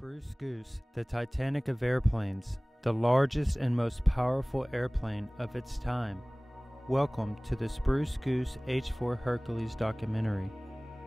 Spruce Goose, the Titanic of airplanes, the largest and most powerful airplane of its time. Welcome to the Spruce Goose H4 Hercules documentary.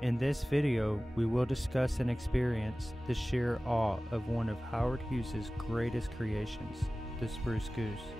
In this video, we will discuss and experience the sheer awe of one of Howard Hughes' greatest creations, the Spruce Goose.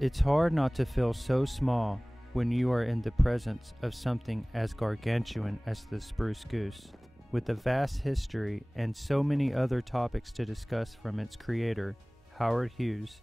It's hard not to feel so small when you are in the presence of something as gargantuan as the Spruce Goose with a vast history and so many other topics to discuss from its creator, Howard Hughes,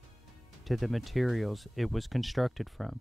to the materials it was constructed from.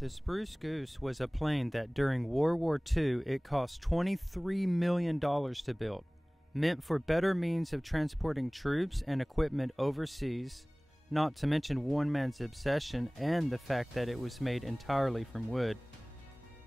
The Spruce Goose was a plane that during World War II it cost $23 million to build, meant for better means of transporting troops and equipment overseas, not to mention one man's obsession and the fact that it was made entirely from wood.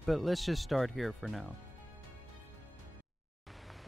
But let's just start here for now.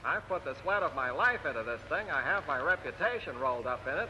I've put the sweat of my life into this thing. I have my reputation rolled up in it.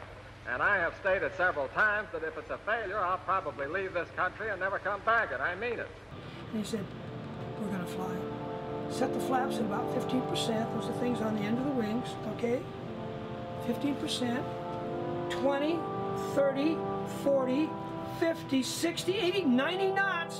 And I have stated several times that if it's a failure, I'll probably leave this country and never come back. And I mean it. And he said, we're going to fly. Set the flaps at about 15%. Those are things on the end of the wings, okay? 15%, 20, 30, 40, 50, 60, 80, 90 knots.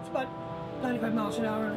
It's about 95 miles an hour.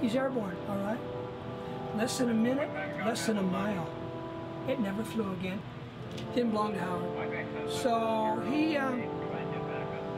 He's airborne, all right? Less than a minute, less than a mile. It never flew again. Didn't belong to Howard. So he, um,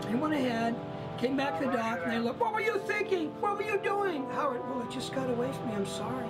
he went ahead, came back to the dock, and they looked, what were you thinking? What were you doing? Howard, well, it just got away from me. I'm sorry.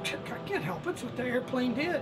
I can't help it. It's what the airplane did.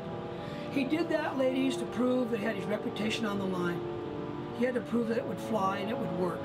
He did that, ladies, to prove that he had his reputation on the line. He had to prove that it would fly and it would work.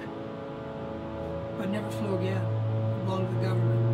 But never flew again. Belonged to the government.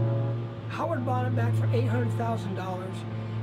Howard bought it back for $800,000,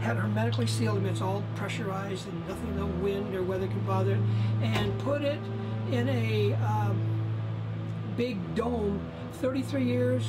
had hermetically sealed it, it's all pressurized and nothing, no wind or weather can bother it, and put it in a um, big dome, 33 years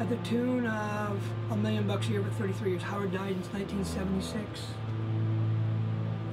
at the tune of a million bucks a year for 33 years. Howard died in 1976.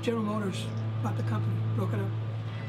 General Motors bought the company, broke it up.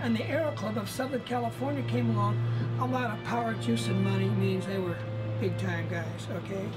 And the Aero Club of Southern California came along. A lot of power, juice, and money means they were big time guys, okay?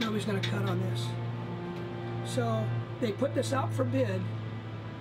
Nobody's going to cut on this. So they put this out for bid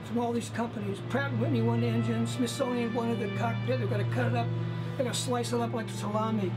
from all these companies. Pratt & Whitney the engine, Smithsonian wanted the cockpit, they're going to cut it up, they're going to slice it up like salami.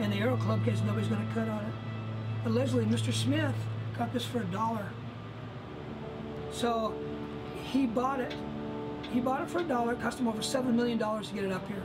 And the Aero Club kids, nobody's going to cut on it. Leslie, Mr. Smith got this for a dollar. So he bought it. He bought it for a dollar, cost him over $7 million to get it up here.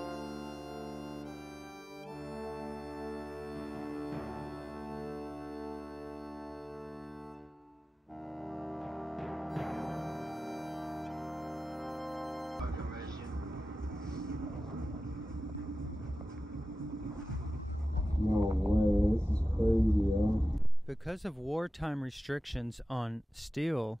Because of wartime restrictions on steel,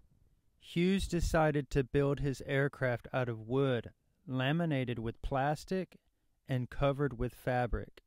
Hughes decided to build his aircraft out of wood, laminated with plastic and covered with fabric.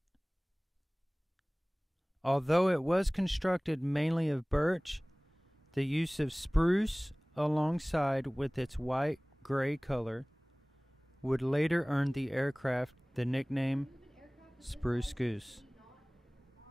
Although it was constructed mainly of birch, the use of spruce alongside with its white gray color would later earn the aircraft the nickname Spruce Goose.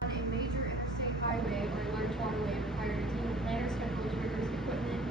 A major interstate highway or large waterway required a team of planners, schedulers, riggers, equipment,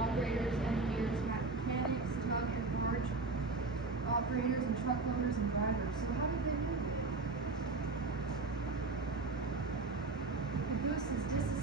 operators, engineers, mechanics, tug and barge operators, and truck loaders and drivers. So how did they move it? The goose is disassembled inside the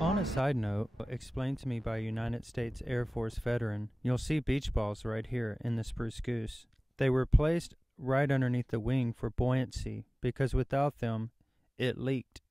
On a side note, explained to me by a United States Air Force veteran, you'll see beach balls right here in the Spruce Goose. They were placed right underneath the wing for buoyancy because without them, it leaked.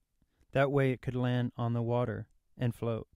That way it could land on the water and float.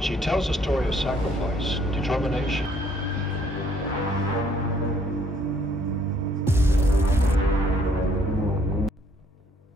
She tells a story of sacrifice, determination.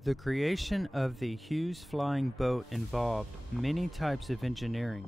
The creation of the Hughes flying boat involved many types of engineering.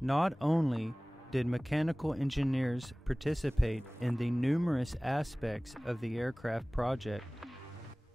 Not only did mechanical engineers participate in the numerous aspects of the aircraft project,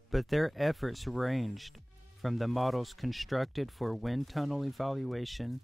but their efforts ranged from the models constructed for wind tunnel evaluation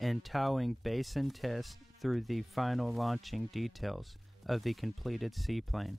and towing basin tests through the final launching details of the completed seaplane.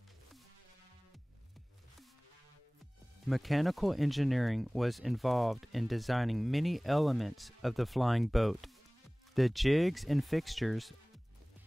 Mechanical engineering was involved in designing many elements of the flying boat. The jigs and fixtures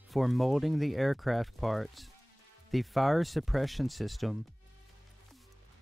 for molding the aircraft parts, the fire suppression system,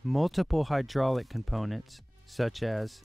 multiple hydraulic components such as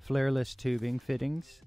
flareless tubing fittings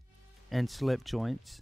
and slip joints,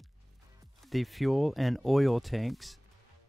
the fuel and oil tanks,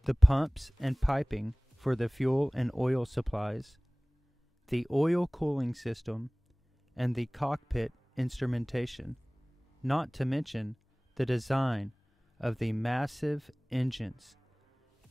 the pumps and piping for the fuel and oil supplies, the oil cooling system, and the cockpit instrumentation, not to mention the design of the massive engines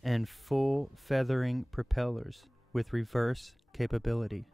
and full feathering propellers with reverse capability.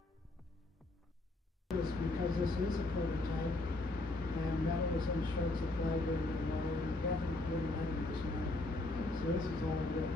Because this is a prototype and metal was in short supply during the war and definitely didn't like this metal. So this is all good.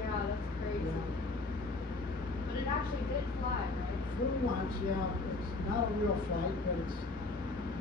Yeah, that's crazy. Yeah. It actually did fly, right? Flew once, yeah, it's not a real flight, but it's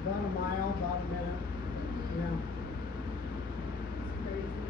about a mile, about a minute. Mm-hmm. Yeah. It's crazy.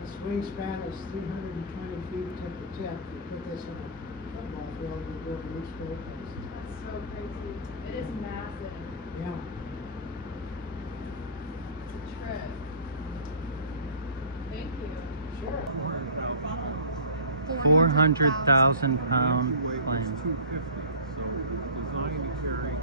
This wingspan is three hundred and twenty feet tip to tip. You put this on a football field, you go to each goal. That's so crazy. It is massive. Yeah. It's a trip. Thank you. Sure. 400,000 pound plane. 250, so it was designed to carry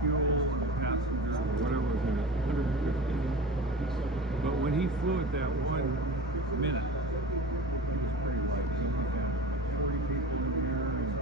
fuel and passengers, or whatever was in it, 150. But when he flew it that one minute, it was pretty light. He had 40 people in the air and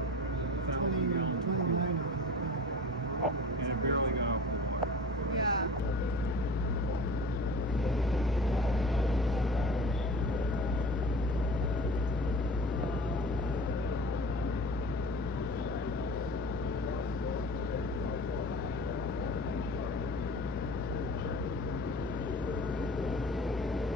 1,000 gallons of fuel, and it barely got off the water. Yeah.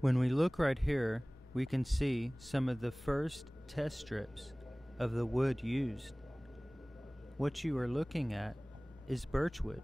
When we look right here, we can see some of the first test strips of the wood used. What you are looking at is birchwood.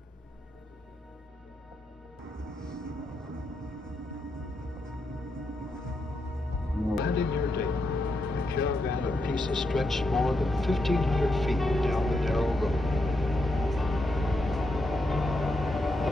Landing near Dayton, the caravan of pieces stretched more than 1,500 feet down the narrow road.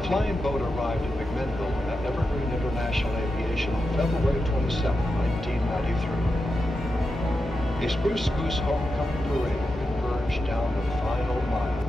Flying boat arrived at McMinnville at Evergreen International Aviation on February 27, 1993. A Spruce Goose homecoming parade converged down the final mile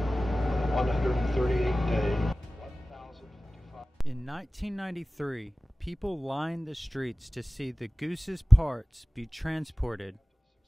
on a 138-day, 1,055 In 1993, people lined the streets to see the goose's parts be transported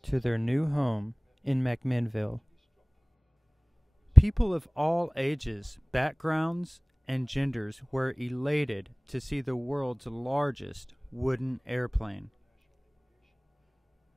to their new home in McMinnville. People of all ages, backgrounds, and genders were elated to see the world's largest wooden airplane.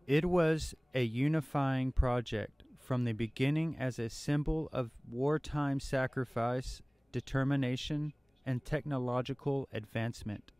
It was a unifying project from the beginning as a symbol of wartime sacrifice, determination, and technological advancement.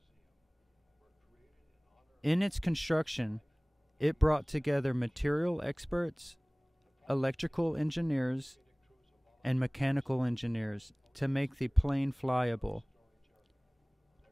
In its construction, it brought together material experts, electrical engineers, and mechanical engineers to make the plane flyable.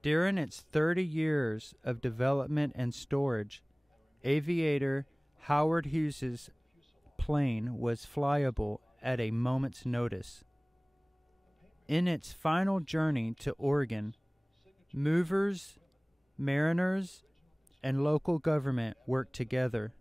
During its 30 years of development and storage, aviator Howard Hughes's plane was flyable at a moment's notice. In its final journey to Oregon, movers, mariners, and local government worked together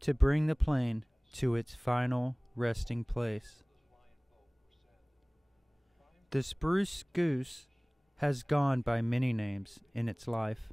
to bring the plane to its final resting place. The spruce goose has gone by many names in its life,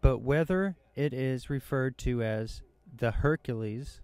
but whether it is referred to as the Hercules,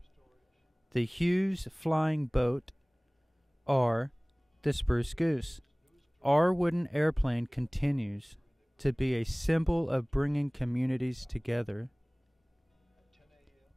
the Hughes flying boat, or the spruce goose, our wooden airplane continues to be a symbol of bringing communities together.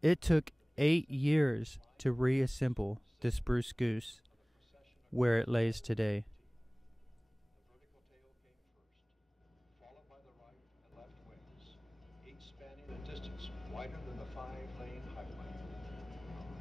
It took eight years to reassemble the Spruce Goose where it lays today.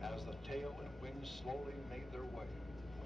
As the tail and wings slowly made their way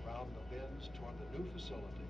around the bends toward the new facility,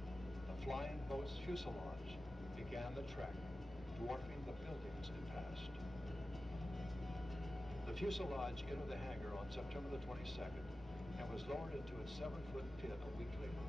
the flying boat's fuselage began the track, dwarfing the buildings it passed. The fuselage entered the hangar on September the 22nd and was lowered into its seven-foot pit a week later.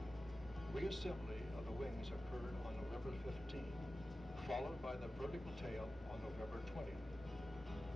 Reassembly of the wings occurred on November 15th, followed by the vertical tail on November 20th.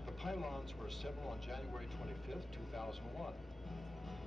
The pylons were assembled on January 25th, 2001,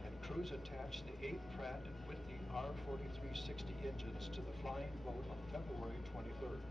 and crews attached the eight Pratt and Whitney R4360 engines to the flying boat on February 23rd.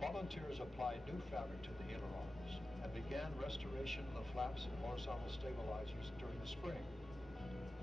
Volunteers applied new fabric to the ailerons and began restoration of the flaps and horizontal stabilizers during the spring.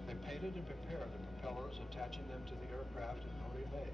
They painted and prepared the propellers, attaching them to the aircraft in early May.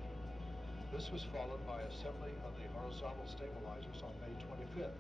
This was followed by assembly of the horizontal stabilizers on May 25th,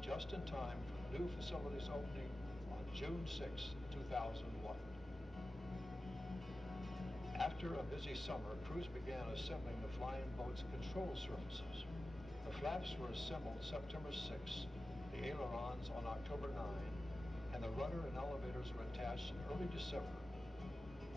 just in time for the new facility's opening on June 6, 2001. After a busy summer, crews began assembling the flying boat's control surfaces. The flaps were assembled September 6, the ailerons on October 9, and the rudder and elevators were attached in early December.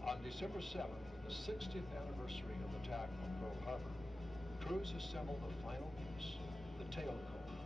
On December 7th, the 60th anniversary of the attack on Pearl Harbor, crews assembled the final piece, the tail cone,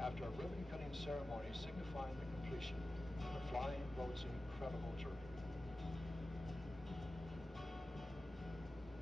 after a ribbon-cutting ceremony signifying the completion of the flying boat's incredible journey.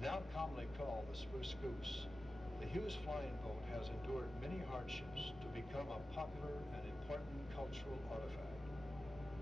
Now commonly called the Spruce Goose, the Hughes flying boat has endured many hardships to become a popular and important cultural artifact.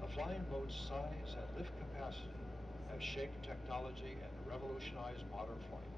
The flying boat's size and lift capacity have shaped technology and revolutionized modern flight.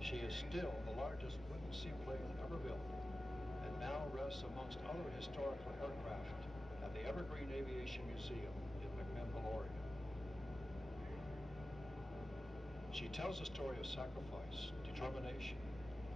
She is still the largest wooden seaplane ever built, and now rests amongst other historical aircraft at the Evergreen Aviation Museum in McMinnville, Oregon. She tells a story of sacrifice, determination,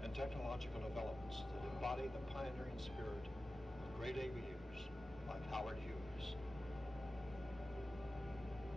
and technological developments that embody the pioneering spirit of great aviators like Howard Hughes.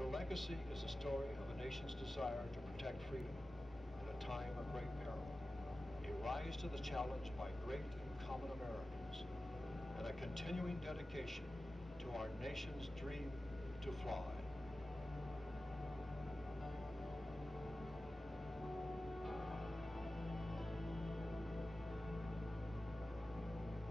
Her legacy is a story of a nation's desire to protect freedom in a time of great peril, a rise to the challenge by great and common Americans, and a continuing dedication to our nation's dream to fly.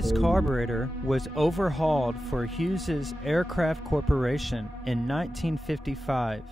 This carburetor was overhauled for Hughes's Aircraft Corporation in 1955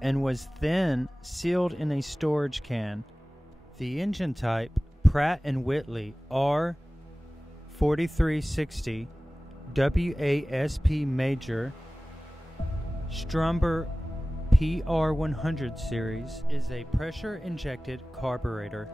and was then sealed in a storage can. The engine type Pratt and Whitley R4360 WASP Major Stromberg PR100 series is a pressure injected carburetor.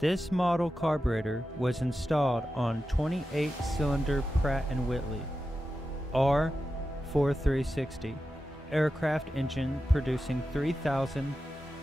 This model carburetor was installed on 28-cylinder Pratt & Whitley R4360 aircraft engine producing 3,000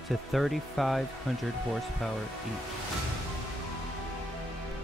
to 3,500 horsepower each.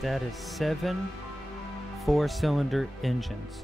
That is seven four-cylinder engines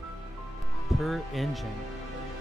per engine,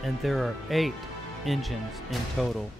and there are eight engines in total.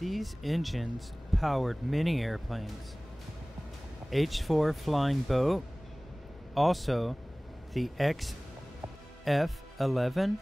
These engines powered many airplanes. H-4 flying boat, also the XF-11,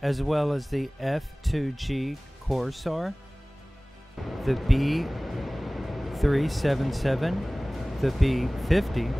as well as the F-2G Corsair, the B-377, the B-50,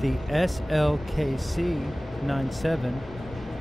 the SLKC-97,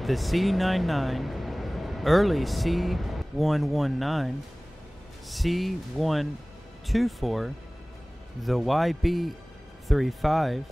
the C-99, early C-119, C124, the YB35,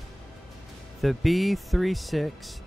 the B36,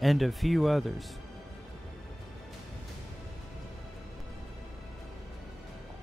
and a few others.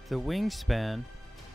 The wingspan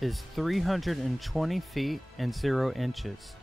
is 320 feet and 0 inches.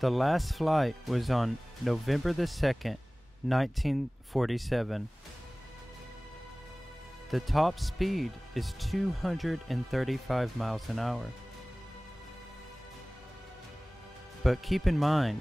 The last flight was on November the 2nd, 1947. The top speed is 235 miles an hour. But keep in mind,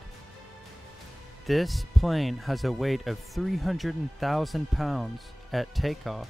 this plane has a weight of 300,000 pounds at takeoff.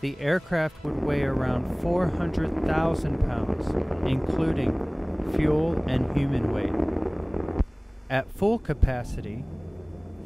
The aircraft would weigh around 400,000 pounds, including fuel and human weight. At full capacity,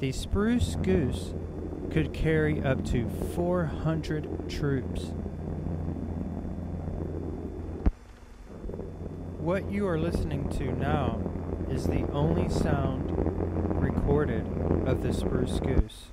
the Spruce Goose could carry up to 400 troops. What you are listening to now is the only sound recorded of the Spruce Goose.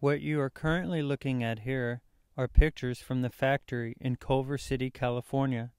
What you are currently looking at here are pictures from the factory in Culver City, California,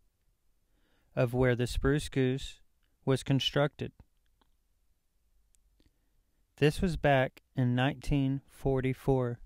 of where the Spruce Goose was constructed. This was back in 1944.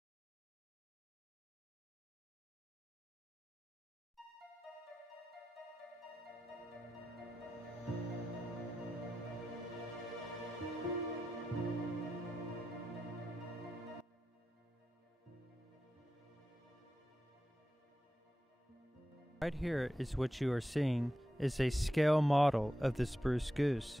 Right here is what you are seeing is a scale model of the Spruce Goose.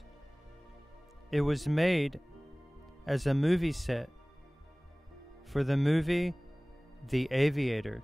It was made as a movie set for the movie The Aviator.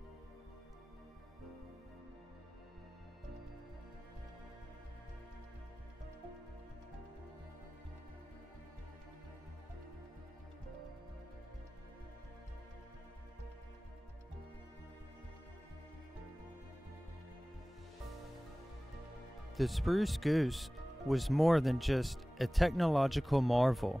The Spruce Goose was more than just a technological marvel.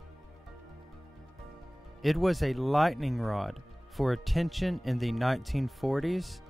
It was a lightning rod for attention in the 1940s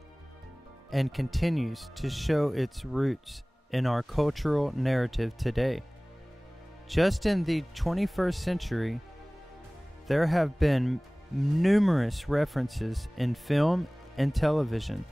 and continues to show its roots in our cultural narrative today. Just in the 21st century, there have been numerous references in film and television.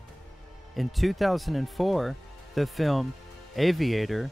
In 2004, the film Aviator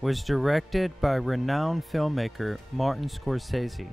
was directed by renowned filmmaker Martin Scorsese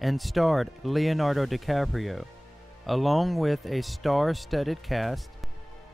and starred Leonardo DiCaprio, along with a star studded cast,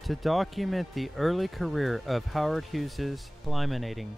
to document the early career of Howard Hughes's climating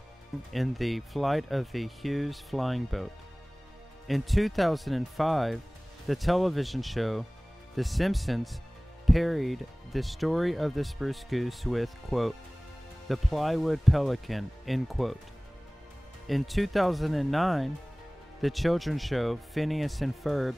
in the flight of the Hughes flying boat. In 2005, the television show The Simpsons parodied the story of the Spruce Goose with, quote, the plywood pelican, end quote. In 2009, the children's show Phineas and Ferb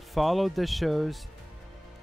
followed the show's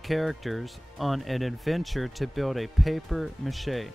characters on an adventure to build a paper mache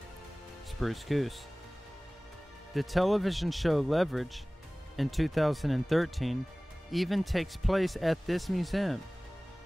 spruce goose. The television show Leverage in 2013 even takes place at this museum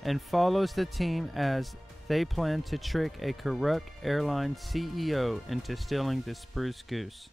and follows the team as they plan to trick a corrupt airline CEO into stealing the Spruce Goose.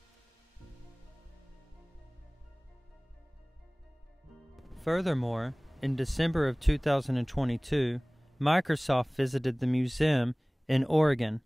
Furthermore, in December of 2022, Microsoft visited the museum in Oregon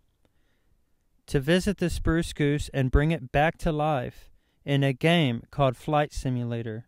to visit the Spruce Goose and bring it back to life in a game called Flight Simulator.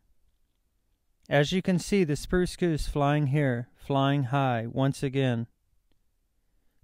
As you can see, the Spruce Goose flying here, flying high once again.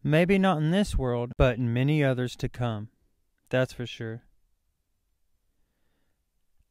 Maybe not in this world, but in many others to come. That's for sure.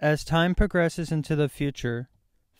As time progresses into the future,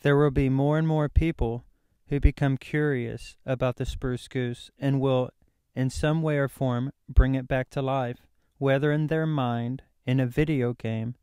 there will be more and more people who become curious about the spruce goose and will, in some way or form, bring it back to life, whether in their mind, in a video game,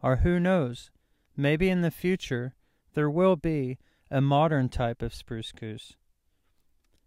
or who knows, maybe in the future there will be a modern type of spruce goose.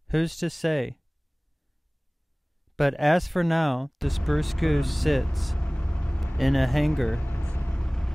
Who's to say? But as for now, the spruce goose sits in a hangar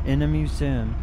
in a museum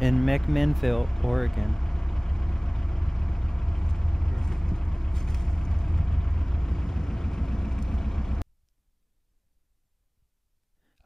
in McMinnville, Oregon.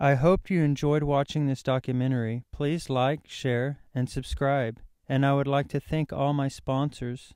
I hope you enjoyed watching this documentary. Please like, share, and subscribe. And I would like to thank all my sponsors.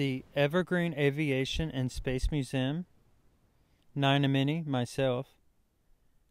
The Evergreen Aviation and Space Museum, Nina Mini, myself,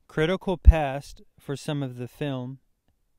Critical Past for some of the film,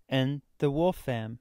and The Wolf Fam.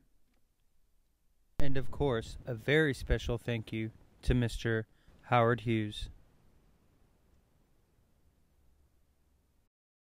And of course, a very special thank you to Mr. Howard Hughes.